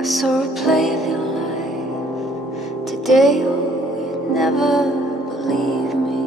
I saw a play of your life today. Oh, you'd never believe me.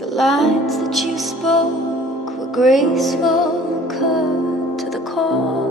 The lines that you spoke were graceful, cut to the core.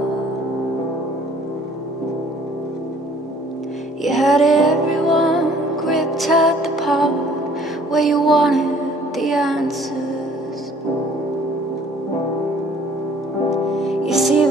You had everyone gripped at the part where you wanted the answers.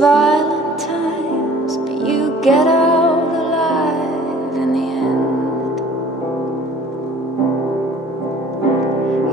Violent times, but you get out alive in the end.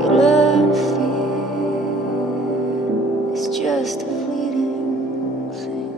You learn fear is just a fleeting thing.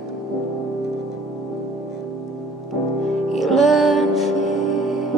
You learn fear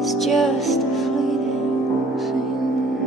is just a fleeting thing.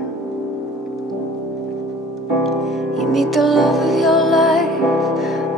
You meet the love of your life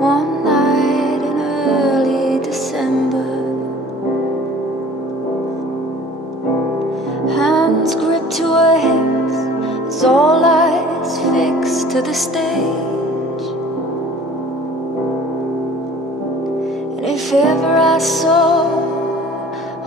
one night in early December. Hands gripped to her hips as all eyes fixed to the stage. And if ever I saw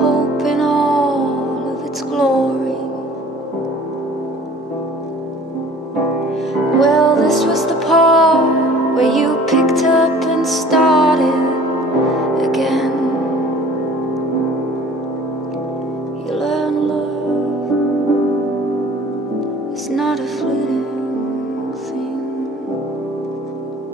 hope in all of its glory, well, this was the part where you picked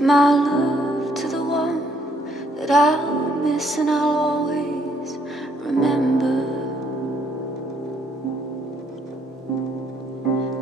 My love to the one that I'll miss and I'll always remember.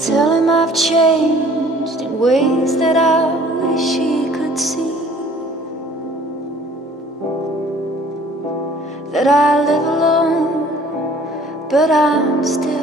Tell him I've changed in ways that I wish he could see. That I live alone, but I'm still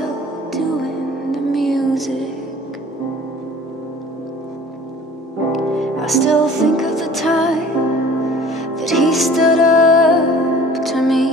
I still think of the time that he stood up to me.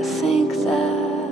I think that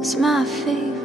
was my favorite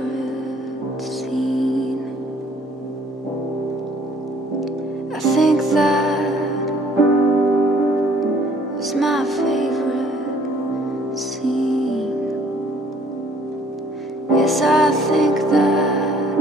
Yes, I think that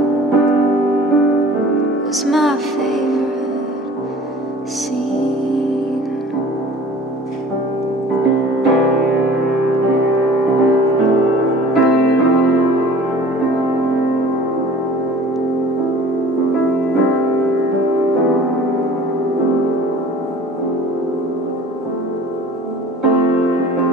was my favorite scene.